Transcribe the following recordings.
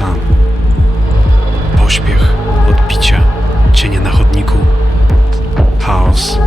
sam. Pośpiech, odbicia, cienie na chodniku, chaos,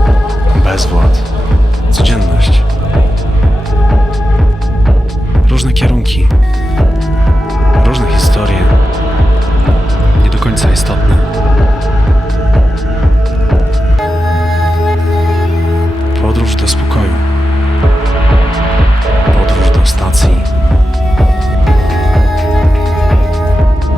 bezwład.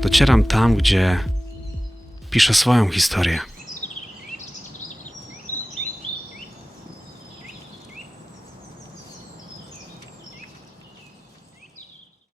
Docieram tam, gdzie piszę swoją historię.